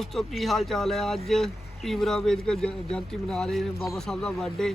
ਦੋਸਤੋ ਕੀ ਹਾਲ ਚਾਲ ਹੈ? ਅੱਜ ਭੀਮਰਾ ਅੰਬੇਦਕਰ ਜਯੰਤੀ ਮਨਾ ਰਹੇ ਨੇ ਬਾਬਾ ਸਾਹਿਬ ਦਾ ਬਰਥਡੇ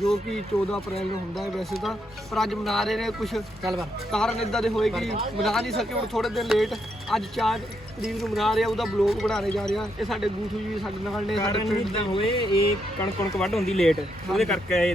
ਜੋ ਕਿ 14 ਅਪ੍ਰੈਲ ਨੂੰ ਹੁੰਦਾ ਹੈ ਵੈਸੇ ਤਾਂ। ਪਰ ਅੱਜ ਮਨਾ ਰਹੇ ਨੇ ਕੁਝ ਕਾਰਨ ਇਦਾਂ ਦੇ ਹੋਏ ਕਿ ਮਨਾ ਨਹੀਂ ਸਕੇ ਹੁਣ ਥੋੜੇ ਦਿਨ ਲੇਟ ਅੱਜ 4 ਤਰੀਕ ਨੂੰ ਮਨਾ ਰਿਹਾ ਉਹਦਾ ਬਲੌਗ ਬਣਾਣੇ ਜਾ ਰਿਹਾ ਇਹ ਸਾਡੇ ਗੂਠੂ ਜੀ ਸਾਡੇ ਨਾਲ ਨੇ ਸਾਡੇ ਪਿੰਡ ਇਦਾਂ ਹੋਏ ਇਹ ਕਣਕ ਕਣਕ ਵੱਢ ਹੁੰਦੀ ਲੇਟ ਉਹਦੇ ਕਰਕੇ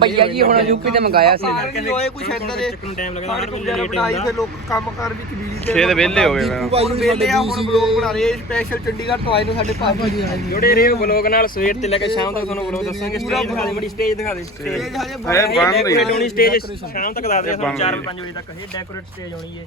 ਭਈਆ ਜੀ ਹੁਣ ਯੂਪੀ ਤੇ ਮੰਗਾਇਆ ਸੀ। ਇਦਾਂ ਦੇ। ਚੱਕਣ ਟਾਈਮ ਲੱਗਦਾ ਕਣਕ ਵਗੈਰਾ ਬਣਾਈ ਫਿਰ ਲੋਕ ਕੰਮ ਕਰ ਵਿੱਚ ਬਿਜ਼ੀ ਤੇ ਛੇ ਤੇ ਵਿਹਲੇ ਹੋ ਗਏ ਮੈਂ। ਹੁਣ ਵਿਹਲੇ ਆ ਹੁਣ ਬਲੌਗ ਬਣਾ ਰਹੇ ਸਪੈਸ਼ਲ ਚੰਡੀਗੜ੍ਹ ਤੋਂ ਆਏ ਨੇ ਸਾਡੇ ਭਾਜੀ ਜੁੜੇ ਰਹੇ ਬਲੌਗ ਨਾਲ ਸਵੇਰ ਤੇ ਲੈ ਕੇ ਸ਼ਾਮ ਤੱਕ ਤੁਹਾਨੂੰ ਬਲੌਗ ਦੱਸਾਂਗੇ। ਸਟੇਜ ਦਿਖਾ ਦੇ ਬੜੀ ਸਟੇਜ ਦਿਖਾ ਦੇ। ਸਟੇਜ ਇਹ ਹਜੇ ਇਹ ਬਣਾਈ ਬਣ ਰਹੀ ਡੈਕੋਰੇਟ ਹੈ ਹੋਣੀ ਸਟੇਜ ਸ਼ਾਮ ਤੱਕ ਤੁਹਾਨੂੰ ਰਹੀ 4 5 ਵਜੇ ਤੱਕ ਇਹ ਡੈਕੋਰੇਟ ਸਟੇਜ ਹੋਣੀ ਹੈ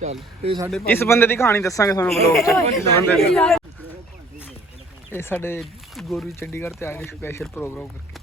ਚੱਲ ਇਹ ਸਾਡੇ ਇਸ ਬੰਦੇ ਦੀ ਕਹਾਣੀ ਦੱਸਾਂਗੇ ਤੁਹਾਨੂੰ ਬਲੌਗ ਚ। ਇਸ ਬੰਦੇ ਦੀ। ਇਹ ਸਾਡੇ ਗੋਰੂ ਚੰਡੀਗੜ੍ਹ ਤੇ ਆਏ ਨੇ ਸਪੈਸ਼ਲ ਪ੍ਰੋਗਰਾਮ ਕਰਕੇ।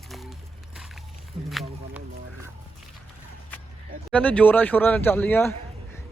ਕਹਿੰਦੇ ਜੋਰਾ ਸ਼ੋਰਾ ਨਾਲ ਚੱਲ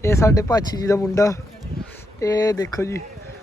ਇਹ ਸਾਡੇ ਭਾਚੀ ਜੀ ਦਾ ਮੁੰਡਾ। ਇਹ ਦੇਖੋ ਜੀ,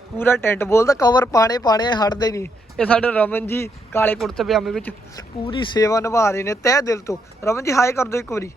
ਪੂਰਾ ਟੈਂਟ ਬੋਲਦਾ ਕਵਰ ਪਾਣੇ ਪਾਣੇ ਹਟਦੇ ਨਹੀਂ। ਇਹ ਸਾਡੇ ਰਮਨ ਜੀ, ਕਾਲੇ ਕੁੜਤੇ ਪਜਾਮੇ ਵਿੱਚ ਪੂਰੀ ਸੇਵਾ ਨਿਭਾ ਰਹੇ ਨੇ, ਤਹਿ ਦਿਲ ਤੋਂ। ਰਮਨ ਜੀ ਹਾਈ ਕਰ ਦਿਓ ਇੱਕ ਵਾਰੀ।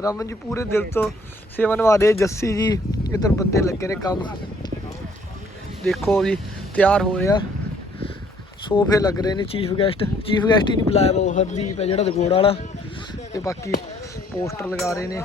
ਰਮਨ ਜੀ, ਪੂਰੇ ਦਿਲ ਤੋਂ ਸੇਵਾ ਨਿਭਾ ਰਹੇ ਜੱਸੀ ਜੀ, ਇੱਧਰ ਬੰਦੇ ਲੱਗੇ ਨੇ ਕੰਮ। ਦੇਖੋ ਜੀ ਤਿਆਰ ਹੋ ਰਿਹਾ। ਸੋਫੇ ਲੱਗ ਰਹੇ ਨੇ ਚੀਫ ਗੈਸਟ। ਚੀਫ ਗੈਸਟ ਹੀ ਨਹੀਂ ਬੁਲਾਇਆ ਵਾ, ਉਹ ਹਰਦੀਪ ਹੈ ਜਿਹੜਾ ਦਗੋੜ ਵਾਲਾ। ਤੇ ਬਾਕੀ ਪੋਸਟਰ ਲਗਾ ਰਹੇ ਨੇ।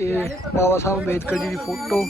ਇਹ ਬਾਬਾ ਸਾਹਿਬ ਅੰਬੇਦਕਰ ਜੀ ਦੀ ਫੋਟੋ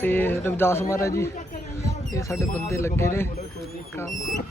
ਤੇ ਰਵਿਦਾਸ ਮਹਾਰਾਜ ਜੀ। ਇਹ ਸਾਡੇ ਬੰਦੇ ਲੱਗੇ ਨੇ। ਕੰਮ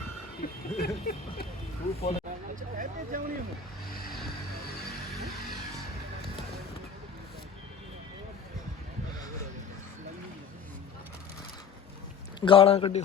ਗਾਲਾਂ ਕੱਢਿਓ।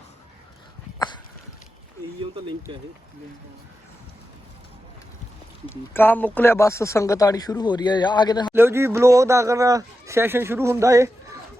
ਕੰਮ ਮੁੱਕ ਲਿਆ ਬਸ ਸੰਗਤ ਆਣੀ ਸ਼ੁਰੂ ਹੋ ਰਹੀ ਹੈ। ਆ ਕੇ ਲਓ ਜੀ ਬਲੌਗ ਦਾ ਕਰਨਾ ਸੈਸ਼ਨ ਸ਼ੁਰੂ ਹੁੰਦਾ ਏ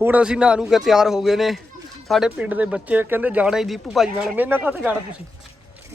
ਹੁਣ ਅਸੀਂ ਨਹਾ ਨੂੰ ਕੇ ਤਿਆਰ ਹੋ ਗਏ ਨੇ। ਸਾਡੇ ਪਿੰਡ ਦੇ ਬੱਚੇ ਕਹਿੰਦੇ ਜਾਣਾ ਹੀ ਦੀਪੂ ਭਾਜੀ ਨਾਲ। ਮੇਰੇ ਨਾਲ ਕਾਹਤੇ ਜਾਣਾ ਤੁਸੀਂ?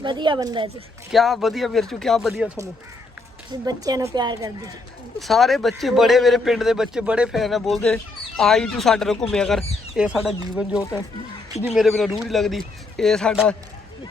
ਵਧੀਆ ਬੰਦਾ ਹੈ ਤੁਸੀਂ ਕਿਆ ਵਧੀਆ ਮੇਰੇ ਚੋਂ ਕਿਆ ਵਧੀਆ ਤੁਹਾਨੂੰ? ਤੁਸੀਂ ਬੱਚਿਆਂ ਨੂੰ ਪਿਆਰ ਕਰਦੇ ਜੀ। ਸਾਰੇ ਬੱਚੇ ਬੜੇ ਮੇਰੇ ਪਿੰਡ ਦੇ ਬੱਚੇ ਬੜੇ ਫੈਨ ਆ ਬੋਲਦੇ ਆਈ ਤੂੰ ਸਾਡੇ ਨਾਲ ਘੁੰਮਿਆ ਕਰ। ਇਹ ਸਾਡਾ ਜੀਵਨ ਜੋਤ ਹੈ। ਇਹਦੀ ਮੇਰੇ ਬਿਨਾਂ ਰੂਹ ਨਹੀਂ ਲੱਗਦੀ। ਇਹ ਸਾਡਾ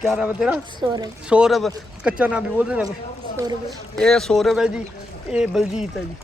ਕਿਆ ਨਾਮ ਹੈ ਤੇਰਾ? ਸੌਰਵ। ਸੌਰਵ ਕੱਚਾ ਨਾਮ ਵੀ ਬੋਲਦੇ ਨੇ ਸੌਰਵ। ਇਹ ਸੌਰਵ ਹੈ ਜੀ ਇਹ ਬਲਜੀਤ ਹੈ ਜੀ।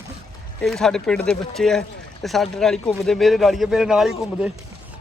ਇਹ ਵੀ ਸਾਡੇ ਪਿੰਡ ਦੇ ਬੱਚੇ ਆ ਤੇ ਸਾਡੇ ਨਾਲ ਹੀ ਘੁੰਮਦੇ ਮੇਰੇ ਨਾਲ ਹੀ ਮੇਰੇ ਨਾਲ ਹੀ ਘੁੰਮਦੇ।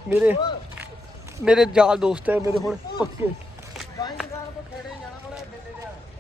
ਮੇਰੇ ਮੇਰੇ ਯਾਰ ਦੋਸਤ ਹੈ ਮੇਰੇ ਹੁਣ ਪੱਕੇ।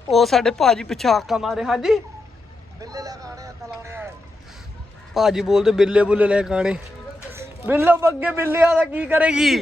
ਉਹ ਸਾਡੇ ਭਾਜੀ ਪਿੱਛੇ ਆਕਾ ਮਾਰੇ ਹਾਂਜੀ? ਬਿੱਲੇ ਲੈ ਕਾਣੇ ਹੱਥ ਲਾਉਣੇ ਵਾਲੇ ਭਾਜੀ ਬੋਲਦੇ ਬਿੱਲੇ ਬੁੱਲੇ ਲੈ ਕਾਣੇ ਬਿੱਲੋ ਬੱਗੇ ਬਿੱਲੇ ਵਾਲਾ ਕੀ ਕਰੇਗੀ?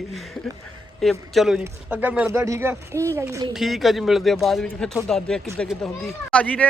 ਇਹ ਚਲੋ ਜੀ ਅੱਗੇ ਮਿਲਦਾ ਠੀਕ ਹੈ ਠੀਕ ਹੈ ਜੀ। ਠੀਕ ਹੈ ਜੀ ਮਿਲਦੇ ਆ ਬਾਅਦ ਵਿੱਚ ਫਿਰ ਤੁਹਾਨੂੰ ਦੱਸਦੇ ਆ ਕਿੱਦਾਂ ਕਿੱਦਾਂ ਹੁੰਦੀ। ਭਾਜੀ ਨੇ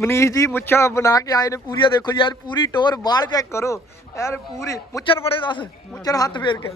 ਮਨੀਸ਼ ਜੀ ਮੁੱਛਾਂ ਬਣਾ ਕੇ ਆਏ ਨੇ ਪੂਰੀਆਂ ਦੇਖੋ ਯਾਰ ਪੂਰੀ ਟੋਰ ਬਾਲ ਚੈੱਕ ਕਰੋ। ਯਾਰ ਪੂਰੀ ਮੁੱਛਰ ਬੜੇ ਦੱਸ ਮੁੱਛਰ ਹੱਥ ਫੇਰ ਕੇ।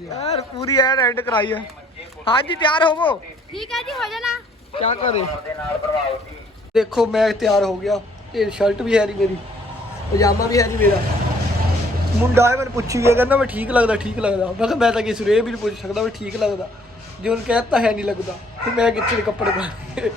ਯਾਰ ਪੂਰੀ ਐਨ ਐਂਡ ਕਰਾਈ ਹੈ ਹਾਂਜੀ ਤਿਆਰ ਹੋਵੋ? ਠੀਕ ਹੈ ਜੀ ਹੋ ਜਾਣਾ। ਕੀ ਕਰੇ? ਦੇਖੋ ਮੈਂ ਤਿਆਰ ਹੋ ਗਿਆ। ਇਹ ਸ਼ਰਟ ਵੀ ਹੈ ਨਹੀਂ ਮੇਰੀ ਪਜਾਮਾ ਵੀ ਹੈ ਨਹੀਂ ਮੇਰਾ। ਮੁੰਡਾ ਹੈ ਮੈਨੂੰ ਪੁੱਛੀ ਗਿਆ ਕਹਿੰਦਾ ਮੈਂ ਠੀਕ ਲੱਗਦਾ ਠੀਕ ਲੱਗਦਾ। ਮੈਂ ਕਿਹਾ ਮੈਂ ਤਾਂ ਕਿਸੇ ਨੂੰ ਇਹ ਵੀ ਨਹੀਂ ਪੁੱਛ ਸਕਦਾ ਵੀ ਠੀਕ ਲੱਗਦਾ। ਜੇ ਉਹਨੂੰ ਕਹਿਤਾ ਹੈ ਨਹੀਂ ਲੱਗਦਾ ਤੇ ਮੈਂ ਕਿੱਥੇ ਦੇ ਕੱਪੜੇ ਪਾਣੇ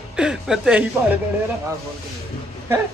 ਮੈਂ ਤੇ ਇਹੀ ਪਾੜੇ ਪੈਣੇ ਨਾ। ਹੈ?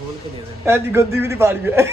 ਬੋਲ ਕੇ ਦੇ ਦੇ। ਐਦੀ ਗੰਦੀ ਵੀ ਨਹੀਂ ਪਾੜੀ ਹੈ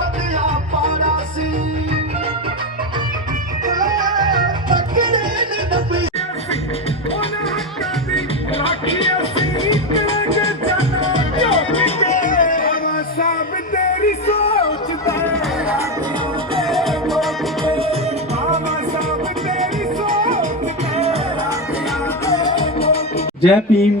ਜੈ ਭੀਮ,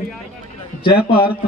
ਜੈ ਭਾਰਤ,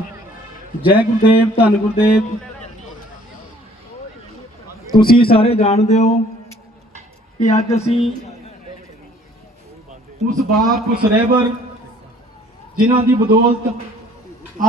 ਜੈ ਗੁਰਦੇਵ, ਧੰਨ ਗੁਰਦੇਵ। ਤੁਸੀਂ ਸਾਰੇ ਜਾਣਦੇ ਹੋ ਕਿ ਅੱਜ ਅਸੀਂ ਉਸ ਬਾਪ, ਉਸ ਰਹਿਬਰ ਜਿਨ੍ਹਾਂ ਦੀ ਬਦੌਲਤ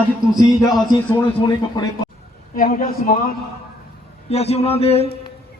ਅੱਜ ਤੁਸੀਂ ਜਾਂ ਅਸੀਂ ਸੋਹਣੇ ਸੋਹਣੇ ਕੱਪੜੇ ਇਹੋ ਜਿਹਾ ਸਮਾਜ ਕਿ ਅਸੀਂ ਉਹਨਾਂ ਦੇ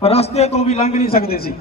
ਰਸਤੇ ਤੋਂ ਵੀ ਲੰਘ ਨਹੀਂ ਸਕਦੇ ਸੀ।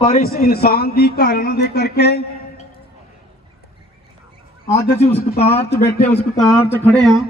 ਪਰ ਇਸ ਇਨਸਾਨ ਦੀ ਘਾਲਣਾ ਦੇ ਕਰਕੇ ਅੱਜ ਅਸੀਂ ਉਸ ਕਤਾਰ 'ਚ ਬੈਠੇ, ਉਸ ਕਤਾਰ 'ਚ ਖੜੇ ਹਾਂ।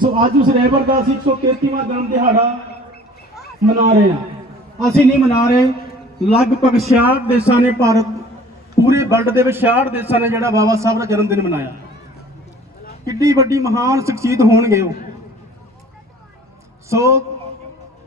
ਸੋ ਅੱਜ ਉਸ ਰਹਿਬਰ ਦਾ ਅਸੀਂ 133ਵਾਂ ਜਨਮ ਦਿਹਾੜਾ ਮਨਾ ਰਹੇ ਹਾਂ। ਅਸੀਂ ਨਹੀਂ ਮਨਾ ਰਹੇ। ਲਗਭਗ 66 ਦੇਸ਼ਾਂ ਨੇ ਭਾਰਤ, ਪੂਰੇ ਵਰਲਡ ਦੇ ਵਿੱਚ 66 ਦੇਸ਼ਾਂ ਨੇ ਜਿਹੜਾ ਬਾਬਾ ਸਾਹਿਬ ਦਾ ਜਨਮ ਦਿਨ ਮਨਾਇਆ। ਕਿੱਡੀ ਵੱਡੀ ਮਹਾਨ ਸ਼ਖਸੀਅਤ ਹੋਣਗੇ ਉਹ। ਸੋ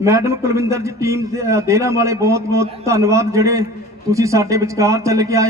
ਮੈਡਮ ਕੁਲਵਿੰਦਰ ਜੀ ਟੀਮ ਦੇ- ਦੇਲਾ ਵਾਲੇ ਬਹੁਤ ਬਹੁਤ ਧੰਨਵਾਦ ਜਿਹੜੇ ਤੁਸੀਂ ਸਾਡੇ ਵਿਚਕਾਰ ਚੱਲ ਕੇ ਆਏ।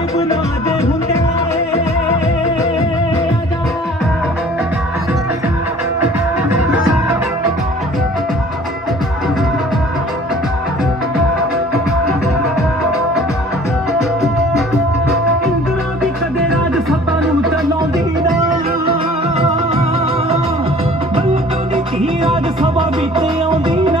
ਧੀ ਰਾਜ ਸਭਾ ਵਿੱਚ ਆਉਂਦੀ ਨਾ।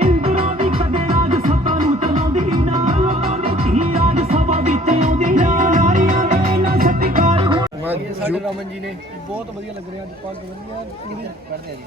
ਇੰਦਰਾ ਦੀ ਕਦੇ ਰਾਜ ਸੱਤਾ ਨੂੰ ਚਲਾਉਂਦੀ ਨਾ। ਬੰਤੋਂ ਦੀ ਧੀ ਰਾਜ ਸਭਾ ਵਿੱਚ ਆਉਂਦੀ ਨਾ। ਨਾਰੀਆਂ ਦਾ ਇਹਨਾਂ ਸਤਿਕਾਰ ਹੋ ਇਹ ਸਾਡੇ ਰਮਨ ਜੀ ਨੇ ਬਹੁਤ ਵਧੀਆ ਲੱਗ ਰਿਹਾ ਅੱਜ ਪੱਗ ਵਧੀਆ ਪੂਰੀ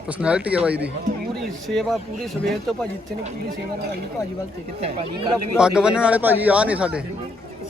ਪਰਸਨੈਲਿਟੀ ਹੈ ਬਾਈ ਦੀ। ਪੂਰੀ ਸੇਵਾ ਪੂਰੀ ਸਵੇਰ ਤੋਂ ਭਾਜੀ ਇੱਥੇ ਨੇ ਪੂਰੀ ਸੇਵਾ ਨਾਲ ਆਈ ਭਾਜੀ ਵੱਲ ਤੇ ਕਿੱਥੇ ਪੱਗ ਬੰਨਣ ਵਾਲੇ ਭਾਜੀ ਆ ਨੇ ਸਾਡੇ।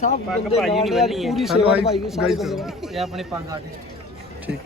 ਸਭ ਬੰਦੇ ਨਾਲ ਪੂਰੀ ਸੇਵਾ ਭਾਈ ਦੀ ਸਾਰੀ ਬੰਦੇ ਇਹ ਆਪਣੇ ਪੱਗ ਆਟੇ ਠੀਕ।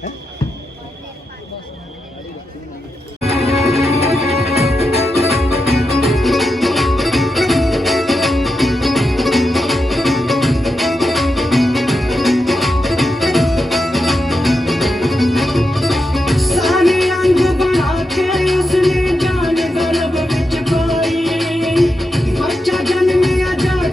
ਸਾਨੇ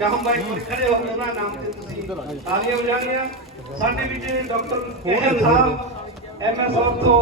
ਜਹਮ ਬਾਈ ਕੋਲ ਖੜੇ ਹੋ ਕੇ ਉਹਨਾਂ ਨਾਮ ਤੇ ਤੁਸੀਂ ਤਾਲੀਆਂ ਵਜਾਣੀਆਂ ਸਾਡੇ ਵਿੱਚ ਡਾਕਟਰ ਕੋਹਲ ਸਾਹਿਬ ਐਮਐਸ ਆਫ ਤੋਂ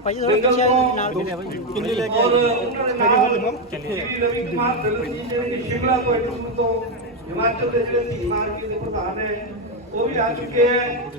ਭਾਈ ਤੋਂ ਨਾਲ ਕਿੰਨੇ ਲੈ ਕੇ ਔਰ ਉਹਨਾਂ ਦੇ ਨਾਲ ਸ਼੍ਰੀ ਰਵੀ ਕੁਮਾਰ ਦਲਤ ਜੀ ਜਿਹੜੇ ਕਿ ਸ਼ਿਮਲਾ ਤੋਂ ਐਟੂ ਤੋਂ ਹਿਮਾਚਲ ਦੇ ਜਿਹੜੇ ਧੀ ਮਾਰਕੀ ਦੇ ਪ੍ਰਧਾਨ ਹੈ ਉਹ ਵੀ ਆ ਚੁੱਕੇ ਹੈ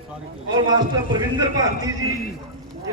ਔਰ ਮਾਸਟਰ ਪ੍ਰਵਿੰਦਰ ਭਾਰਤੀ ਜੀ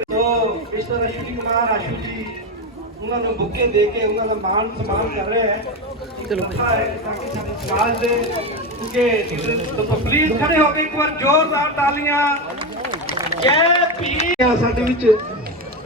ਤੋਂ ਮਿਸਟਰ ਅਸ਼ਵਨੀ ਕੁਮਾਰ ਆਸ਼ੂ ਜੀ ਉਹਨਾਂ ਨੂੰ ਬੁੱਕੇ ਦੇ ਕੇ ਉਹਨਾਂ ਦਾ ਮਾਣ ਸਨਮਾਨ ਕਰ ਰਹੇ ਹੈ। ਚਲੋ। ਸਮਾਜ ਦੇ ਕਿ ਤੋਂ ਪਲੀਜ਼ ਖੜੇ ਹੋ ਕੇ ਇੱਕ ਵਾਰ ਜ਼ੋਰਦਾਰ ਤਾਲੀਆਂ ਜੈ ਭੀਮ। ਸਾਡੇ ਵਿੱਚ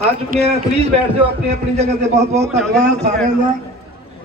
ਆ ਚੁੱਕੇ ਆ ਪਲੀਜ਼ ਬੈਠ ਜਾਓ ਆਪਣੀ ਆਪਣੀ ਜਗ੍ਹਾ ਤੇ। ਬਹੁਤ ਬਹੁਤ ਧੰਨਵਾਦ ਸਾਰਿਆਂ ਦਾ।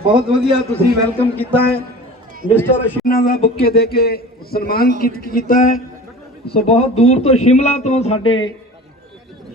ਬਹੁਤ ਵਧੀਆ ਤੁਸੀਂ ਵੈਲਕਮ ਕੀਤਾ ਹੈ। ਮਿਸਟਰ ਅਸ਼ਿਨਾ ਦਾ ਬੁੱਕੇ ਦੇ ਕੇ ਸਨਮਾਨ ਕੀਤਾ ਹੈ। ਸੋ ਬਹੁਤ ਦੂਰ ਤੋਂ ਸ਼ਿਮਲਾ ਤੋਂ ਸਾਡੇ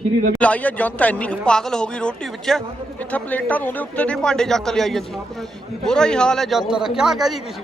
ਸ਼੍ਰੀ ਰਵੀ ਲਾਈ ਆ ਜਨਤਾ ਇੰਨੀ ਕੁ ਪਾਗਲ ਹੋ ਗਈ ਰੋਟੀ ਵਿੱਚ। ਇੱਥੇ ਪਲੇਟਾਂ ਧੋਂਦੇ ਉੱਤੇ ਦੇ ਭਾਂਡੇ ਚੱਕ ਲਿਆਈ ਜਾਂਦੀ ਬੁਰਾ ਹੀ ਹਾਲ ਹੈ ਜਨਤਾ ਦਾ। ਕਿਆ ਕਹਿ ਜੀ ਕਿਸੇ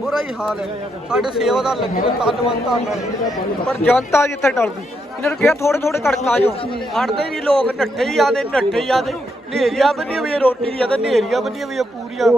ਬੁਰਾ ਹੀ ਹਾਲ ਹੈ। ਸਾਡੇ ਸੇਵਾਦਾਰ ਲੱਗੇ ਨੇ ਧੰਨਵਾਦ ਧੰਨਵਾਦ। ਪਰ ਜਨਤਾ ਕਿੱਥੇ ਟਲਦੀ ਇਹਨਾਂ ਨੂੰ ਕਿਹਾ ਥੋੜੇ ਥੋੜੇ ਕੜਕ ਆ ਜਾਓ। ਹਟਦੇ ਹੀ ਨਹੀਂ ਲੋਕ ਨੱਠੇ ਹੀ ਆਦੇ ਨੱਠੇ ਹੀ ਆਦੇ ਨੇਰੀਆਂ ਬੰਨੀਆਂ ਹੋਈਆਂ ਰੋਟੀ ਦੀਆਂ ਤਾਂ ਨੇਰੀਆਂ ਬੰਨੀਆਂ ਹੋਈਆਂ ਪੂਰੀਆਂ।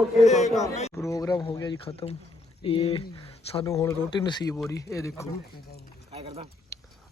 ਪ੍ਰੋਗਰਾਮ ਹੋ ਗਿਆ ਜੀ ਖਤਮ। ਇਹ ਸਾਨੂੰ ਹੁਣ ਰੋਟੀ ਨਸੀਬ ਹੋ ਰਹੀ। ਇਹ ਦੇਖੋ।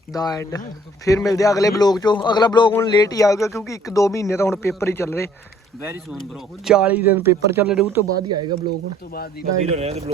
ਦਾ ਐਂਡ ਫਿਰ ਮਿਲਦੇ ਆ ਅਗਲੇ ਬਲੌਗ ਚੋਂ। ਅਗਲਾ ਬਲੌਗ ਹੁਣ ਲੇਟ ਹੀ ਆਊਗਾ ਕਿਉਂਕਿ 1-2 ਮਹੀਨੇ ਤਾਂ ਹੁਣ ਪੇਪਰ ਹੀ ਚੱਲ ਰਹੇ। ਵੈਰੀ ਸੂਨ ਬ్రో 40 ਦਿਨ ਪੇਪਰ ਚੱਲ ਰਹੇ ਉਸ ਤੋਂ ਬਾਅਦ ਹੀ ਆਏਗਾ ਬਲੌਗ ਹੁਣ। ਤੋਂ ਬਾਅਦ ਹੀ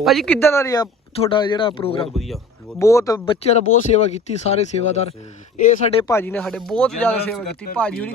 ਭਾਜੀ ਕਿੱਦਾਂ ਦਾ ਰਿਹਾ ਤੁਹਾਡਾ ਜਿਹੜਾ ਪ੍ਰੋਗਰਾਮ ਵਧੀਆ ਬਹੁਤ ਬੱਚਿਆਂ ਨੇ ਬਹੁਤ ਸੇਵਾ ਕੀਤੀ ਸਾਰੇ ਸੇਵਾਦਾਰ। ਇਹ ਸਾਡੇ ਭਾਜੀ ਨੇ ਸਾਡੇ ਬਹੁਤ ਜ਼ਿਆਦਾ ਸੇਵਾ ਕੀਤੀ। ਭਾਜੀ ਹੁਣੀ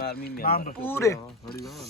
ਪੂਰੇ।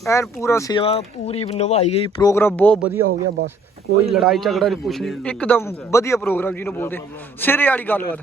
ਐਨ ਪੂਰਾ ਸੇਵਾ ਪੂਰੀ ਨਿਭਾਈ ਗਈ। ਪ੍ਰੋਗਰਾਮ ਬਹੁਤ ਵਧੀਆ ਹੋ ਗਿਆ ਬਸ। ਕੋਈ ਲੜਾਈ ਝਗੜਾ ਨਹੀਂ ਕੁਛ ਨਹੀਂ ਇੱਕਦਮ ਵਧੀਆ ਪ੍ਰੋਗਰਾਮ ਜਿਹਨੂੰ ਬੋਲਦੇ। ਸਿਰੇ ਵਾਲੀ ਗੱਲਬਾਤ।